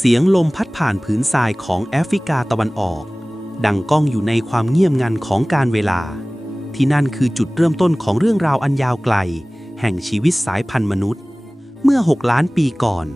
เสียงลมพัดผ่านผืนทรายของแอฟริกาตะวันออก ดังก้องอยู่ในความเงียบงันของการเวลา ที่นั่นคือจุดเริ่มต้นของเรื่องราวอันยาวไกล แห่งชีวิตสายพันธุ์มนุษย์ เมื่อ 6 ล้านปีก่อน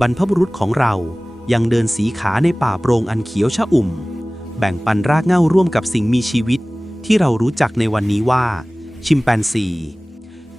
บรรพบุรุษของเรายังเดินสีขาในป่าโปร่งอันเขียวชะอุ่ม แบ่งปันรากเหง้าร่วมกับสิ่งมีชีวิต ที่เรารู้จักในวันนี้ว่า ชิมแปนซี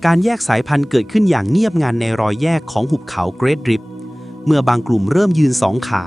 การแยกสายพันธุ์เกิดขึ้นอย่างเงียบงันในรอยแยกของหุบเขาเกรดริฟ เมื่อบางกลุ่มเริ่มยืนสองขา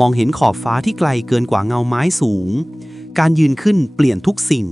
มองเห็นขอบฟ้าที่ไกลเกินกว่าเงาไม้สูง การยืนขึ้นเปลี่ยนทุกสิ่ง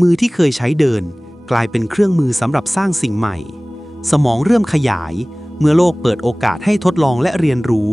มือที่เคยใช้เดิน กลายเป็นเครื่องมือสำหรับสร้างสิ่งใหม่ สมองเริ่มขยาย เมื่อโลกเปิดโอกาสให้ทดลองและเรียนรู้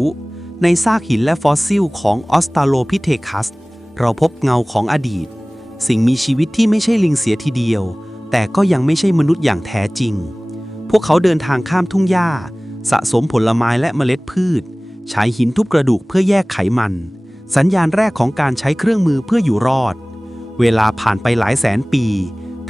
ในซากหินและฟอสซิลของออสตาโลพิเทคัส เราพบเงาของอดีต สิ่งมีชีวิตที่ไม่ใช่ลิงเสียทีเดียว แต่ก็ยังไม่ใช่มนุษย์อย่างแท้จริง พวกเขาเดินทางข้ามทุ่งหญ้า สะสมผลไม้และเมล็ดพืช ใช้หินทุบกระดูกเพื่อแยกไขมัน สัญญาณแรกของการใช้เครื่องมือเพื่ออยู่รอด เวลาผ่านไปหลายแสนปี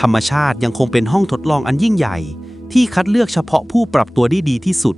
ธรรมชาติยังคงเป็นห้องทดลองอันยิ่งใหญ่ ที่คัดเลือกเฉพาะผู้ปรับตัวได้ดีที่สุด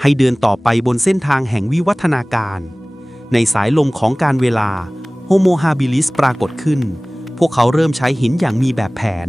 ให้เดินต่อไปบนเส้นทางแห่งวิวัฒนาการ ในสายลมของการเวลาโฮโมฮาบิลิสปรากฏขึ้น พวกเขาเริ่มใช้หินอย่างมีแบบแผน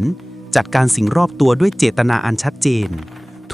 จัดการสิ่งรอบตัวด้วยเจตนาอันชัดเจน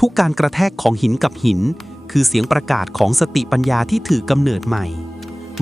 ทุกการกระแทกของหินกับหิน คือเสียงประกาศของสติปัญญาที่ถือกำเนิดใหม่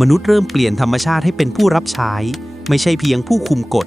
มนุษย์เริ่มเปลี่ยนธรรมชาติให้เป็นผู้รับใช้ ไม่ใช่เพียงผู้คุมกฎ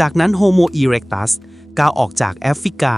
จากนั้นโฮโมอีเรกตัสก้าวออกจากแอฟริกา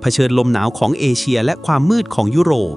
เผชิญลมหนาวของเอเชียและความมืดของยุโรป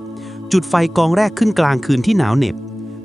จุดไฟกองแรกขึ้นกลางคืนที่หนาวเหน็บ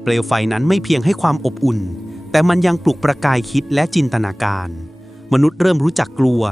เปลวไฟนั้นไม่เพียงให้ความอบอุ่น แต่มันยังปลุกประกายคิดและจินตนาการ มนุษย์เริ่มรู้จักกลัว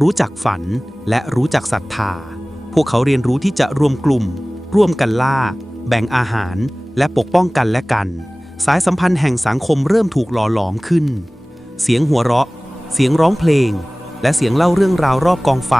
รู้จักฝัน และรู้จักศรัทธา พวกเขาเรียนรู้ที่จะรวมกลุ่ม ร่วมกันล่า แบ่งอาหาร และปกป้องกันและกัน สายสัมพันธ์แห่งสังคมเริ่มถูกหล่อหลอมขึ้น เสียงหัวเราะ เสียงร้องเพลง และเสียงเล่าเรื่องราวรอบกองไฟ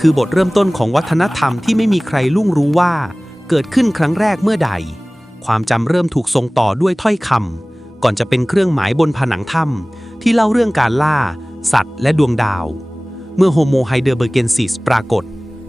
คือบทเริ่มต้นของวัฒนธรรมที่ไม่มีใครลุ่งรู้ว่า เกิดขึ้นครั้งแรกเมื่อใด ความจำเริ่มถูกส่งต่อด้วยถ้อยคำก่อนจะเป็นเครื่องหมายบนผนังถ้ำที่เล่าเรื่องการล่า สัตว์ และดวงดาว เมื่อโฮโมไฮเดอร์เบอร์เกนซิสปรากฏ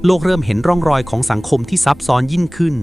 โลกเริ่มเห็นร่องรอยของสังคมที่ซับซ้อนยิ่งขึ้น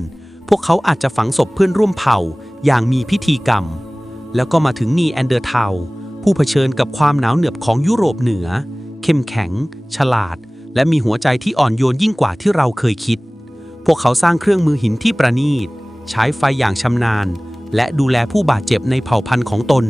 พวกเขาอาจจะฝังศพเพื่อนร่วมเผ่า อย่างมีพิธีกรรม แล้วก็มาถึงนีแอนเดอร์เทาผู้เผชิญกับความหนาวเหนือบของยุโรปเหนือ เข้มแข็ง ฉลาด และมีหัวใจที่อ่อนโยนยิ่งกว่าที่เราเคยคิด พวกเขาสร้างเครื่องมือหินที่ประณีต ใช้ไฟอย่างชำนาญ และดูแลผู้บาดเจ็บในเผ่าพันธุ์ของตน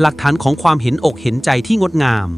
หลักฐานของความเห็นอกเห็นใจที่งดงาม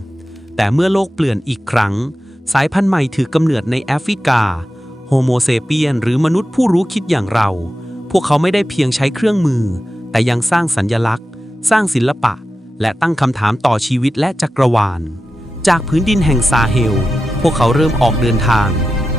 แต่เมื่อโลกเปลี่ยนอีกครั้ง สายพันธุ์ใหม่ถือกำเนิดในแอฟริกา โฮโมเซเปียน หรือมนุษย์ผู้รู้คิดอย่างเรา พวกเขาไม่ได้เพียงใช้เครื่องมือ แต่ยังสร้างสัญญลักษณ์ สร้างศิลปะ และตั้งคำถามต่อชีวิตและจักรวาล จากพื้นดินแห่งซาเฮล พวกเขาเริ่มออกเดินทาง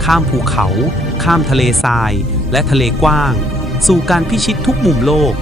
ข้ามภูเขา ข้ามทะเลทราย และทะเลกว้าง สู่การพิชิตทุกมุมโลก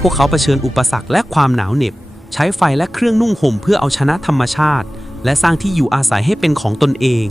พวกเขาเผชิญอุปสรรคและความหนาวเหน็บ ใช้ไฟและเครื่องนุ่งห่มเพื่อเอาชนะธรรมชาติ และสร้างที่อยู่อาศัยให้เป็นของตนเอง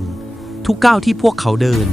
ทุกก้าวที่พวกเขาเดิน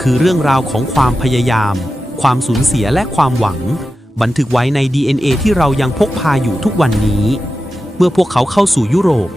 คือเรื่องราวของความพยายาม ความสูญเสียและความหวัง บันทึกไว้ใน DNA ที่เรายังพกพาอยู่ทุกวันนี้ เมื่อพวกเขาเข้าสู่ยุโรป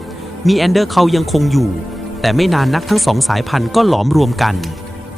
มีแอนเดอร์เขายังคงอยู่ แต่ไม่นานนักทั้งสองสายพันธุ์ก็หลอมรวมกัน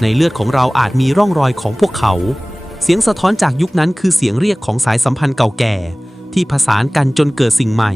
ในเลือดของเราอาจมีร่องรอยของพวกเขา เสียงสะท้อนจากยุคนั้นคือเสียงเรียกของสายสัมพันธ์เก่าแก่ ที่ผสานกันจนเกิดสิ่งใหม่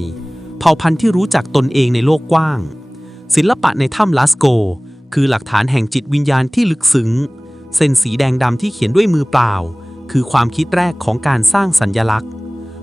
เผ่าพันธุ์ที่รู้จักตนเองในโลกกว้าง ศิลปะในถ้ำลาสโก คือหลักฐานแห่งจิตวิญญาณที่ลึกซึ้ง เส้นสีแดงดำที่เขียนด้วยมือเปล่า คือความคิดแรกของการสร้างสัญญลักษณ์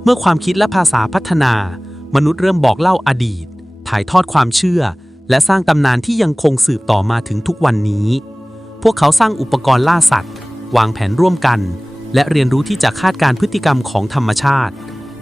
เมื่อความคิดและภาษาพัฒนา มนุษย์เริ่มบอกเล่าอดีต ถ่ายทอดความเชื่อ และสร้างตำนานที่ยังคงสืบต่อมาถึงทุกวันนี้ พวกเขาสร้างอุปกรณ์ล่าสัตว์ วางแผนร่วมกัน และเรียนรู้ที่จะคาดการพฤติกรรมของธรรมชาติ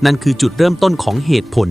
นั่นคือจุดเริ่มต้นของเหตุผล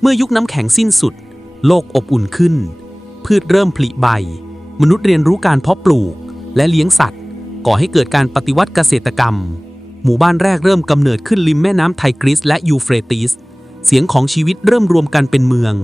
เมื่อยุคน้ำแข็งสิ้นสุด โลกอบอุ่นขึ้น พืชเริ่มผลิใบ มนุษย์เรียนรู้การเพาะปลูกและเลี้ยงสัตว์ ก่อให้เกิดการปฏิวัติเกษตรกรรม หมู่บ้านแรกเริ่มกำเนิดขึ้นริมแม่น้ำไทกริสและยูเฟรติส เสียงของชีวิตเริ่มรวมกันเป็นเมือง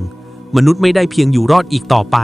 มนุษย์ไม่ได้เพียงอยู่รอดอีกต่อไป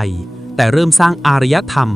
แต่เริ่มสร้างอารยธรรม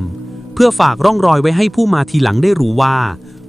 เพื่อฝากร่องรอยไว้ให้ผู้มาทีหลังได้รู้ว่า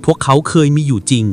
พวกเขาเคยมีอยู่จริง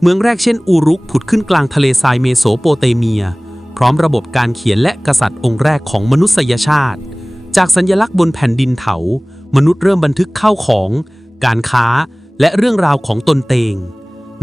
เมืองแรกเช่นอูรุกผุดขึ้นกลางทะเลทรายเมโสโปเตเมีย พร้อมระบบการเขียนและกษัตริย์องค์แรกของมนุษยชาติ จากสัญลักษณ์บนแผ่นดินเถา มนุษย์เริ่มบันทึกเข้าของ การค้า และเรื่องราวของตนเอง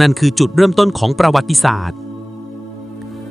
นั่นคือจุดเริ่มต้นของประวัติศาสตร์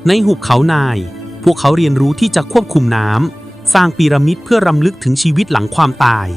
ในหุบเขานาย พวกเขาเรียนรู้ที่จะควบคุมน้ำ สร้างพีระมิดเพื่อรำลึกถึงชีวิตหลังความตาย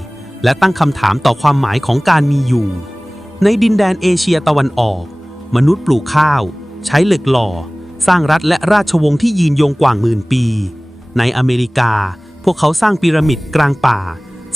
และตั้งคำถามต่อความหมายของการมีอยู่ ในดินแดนเอเชียตะวันออก มนุษย์ปลูกข้าว ใช้เหล็กหล่อ สร้างรัฐและราชวงศ์ที่ยืนยงกว่าหมื่นปี ในอเมริกา พวกเขาสร้างพีระมิดกลางป่า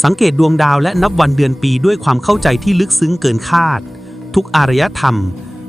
สังเกตดวงดาวและนับวันเดือนปีด้วยความเข้าใจที่ลึกซึ้งเกินคาด ทุกอารยธรรม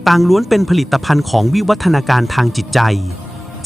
ต่างล้วนเป็นผลิตภัณฑ์ของวิวัฒนาการทางจิตใจ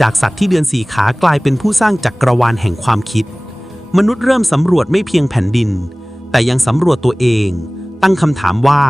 จากสัตว์ที่เดือนสี่ขากลายเป็นผู้สร้างจักกรวาลแห่งความคิด มนุษย์เริ่มสำรวจไม่เพียงแผ่นดิน แต่ยังสำรวจตัวเอง ตั้งคำถามว่า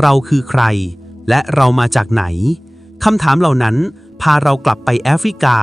เราคือใคร และเรามาจากไหนคำถามเหล่านั้น พาเรากลับไปแอฟริกา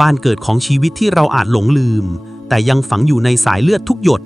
บ้านเกิดของชีวิตที่เราอาจหลงลืม แต่ยังฝังอยู่ในสายเลือดทุกหยด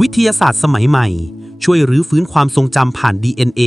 วิทยาศาสตร์สมัยใหม่ ช่วยรื้อฟื้นความทรงจำผ่าน DNA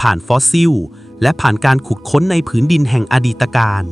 ผ่านฟอสซิล และผ่านการขุดค้นในผืนดินแห่งอดีตการ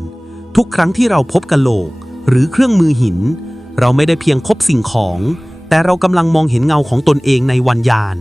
ทุกครั้งที่เราพบกะโหลก หรือเครื่องมือหิน เราไม่ได้เพียงพบสิ่งของ แต่เรากำลังมองเห็นเงาของตนเองในวันยาน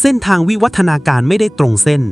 เส้นทางวิวัฒนาการไม่ได้ตรงเส้น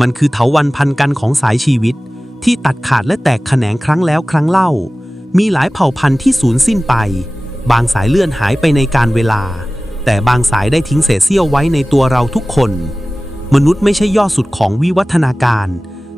มันคือเถาวันพันกันของสายชีวิต ที่ตัดขาดและแตกแขนงครั้งแล้วครั้งเล่า มีหลายเผ่าพันธุ์ที่สูญสิ้นไป บางสายเลื่อนหายไปในการเวลา แต่บางสายได้ทิ้งเศษเสี้ยวไว้ในตัวเราทุกคน มนุษย์ไม่ใช่ยอดสุดของวิวัฒนาการ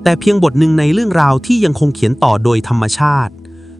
แต่เพียงบทหนึ่งในเรื่องราวที่ยังคงเขียนต่อโดยธรรมชาติ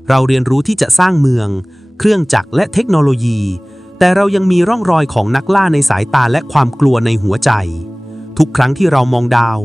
เราเรียนรู้ที่จะสร้างเมือง เครื่องจักรและเทคโนโลยี แต่เรายังมีร่องรอยของนักล่าในสายตาและความกลัวในหัวใจ ทุกครั้งที่เรามองดาว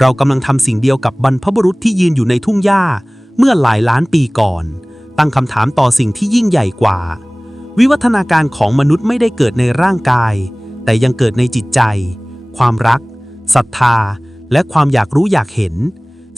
เรากำลังทำสิ่งเดียวกับบรรพบุรุษที่ยืนอยู่ในทุ่งหญ้า เมื่อหลายล้านปีก่อน ตั้งคำถามต่อสิ่งที่ยิ่งใหญ่กว่า วิวัฒนาการของมนุษย์ไม่ได้เกิดในร่างกาย แต่ยังเกิดในจิตใจ ความรักศรัทธา และความอยากรู้อยากเห็น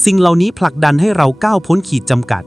สิ่งเหล่านี้ผลักดันให้เราก้าวพ้นขีดจำกัด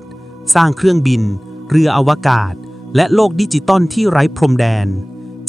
สร้างเครื่องบิน เรืออวกาศ และโลกดิจิตอลที่ไร้พรมแดน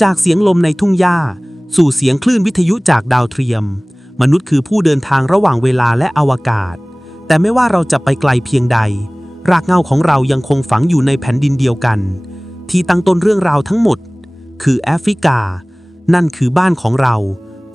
จากเสียงลมในทุ่งหญ้า สู่เสียงคลื่นวิทยุจากดาวเทียม มนุษย์คือผู้เดินทางระหว่างเวลาและอวกาศ แต่ไม่ว่าเราจะไปไกลเพียงใด รากเหง้าของเรายังคงฝังอยู่ในแผ่นดินเดียวกัน ที่ตั้งต้นเรื่องราวทั้งหมด คือแอฟริกา นั่นคือบ้านของเรา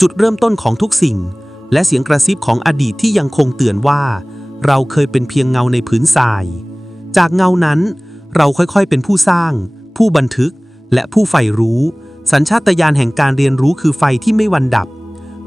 จุดเริ่มต้นของทุกสิ่ง และเสียงกระซิบของอดีตที่ยังคงเตือนว่า เราเคยเป็นเพียงเงาในผืนทราย จากเงานั้น เราค่อยๆเป็นผู้สร้าง ผู้บันทึก และผู้ใฝ่รู้ สัญชาตญาณแห่งการเรียนรู้คือไฟที่ไม่วันดับ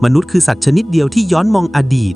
มนุษย์คือสัตว์ชนิดเดียวที่ย้อนมองอดีต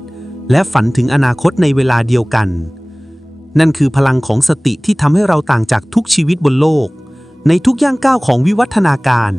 และฝันถึงอนาคตในเวลาเดียวกัน นั่นคือพลังของสติที่ทำให้เราต่างจากทุกชีวิตบนโลก ในทุกย่างก้าวของวิวัฒนาการ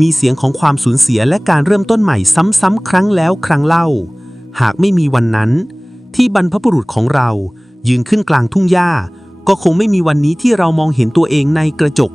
มีเสียงของความสูญเสียและการเริ่มต้นใหม่ซ้ำๆครั้งแล้วครั้งเล่า หากไม่มีวันนั้น ที่บรรพบุรุษของเรา ยืนขึ้นกลางทุ่งหญ้า ก็คงไม่มีวันนี้ที่เรามองเห็นตัวเองในกระจก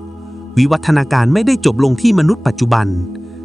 วิวัฒนาการไม่ได้จบลงที่มนุษย์ปัจจุบัน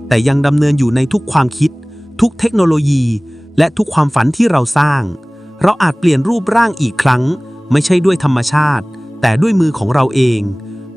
แต่ยังดำเนินอยู่ในทุกความคิด ทุกเทคโนโลยี และทุกความฝันที่เราสร้าง เราอาจเปลี่ยนรูปร่างอีกครั้ง ไม่ใช่ด้วยธรรมชาติ แต่ด้วยมือของเราเอง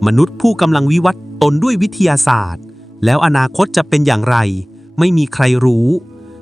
มนุษย์ผู้กำลังวิวัฒน์ตนด้วยวิทยาศาสตร์ แล้วอนาคตจะเป็นอย่างไร ไม่มีใครรู้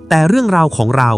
แต่เรื่องราวของเรา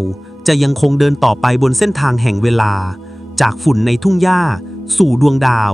จะยังคงเดินต่อไปบนเส้นทางแห่งเวลา จากฝุ่นในทุ่งหญ้า สู่ดวงดาว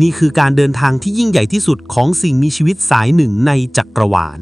นี่คือการเดินทางที่ยิ่งใหญ่ที่สุดของสิ่งมีชีวิตสายหนึ่งในจักรวาล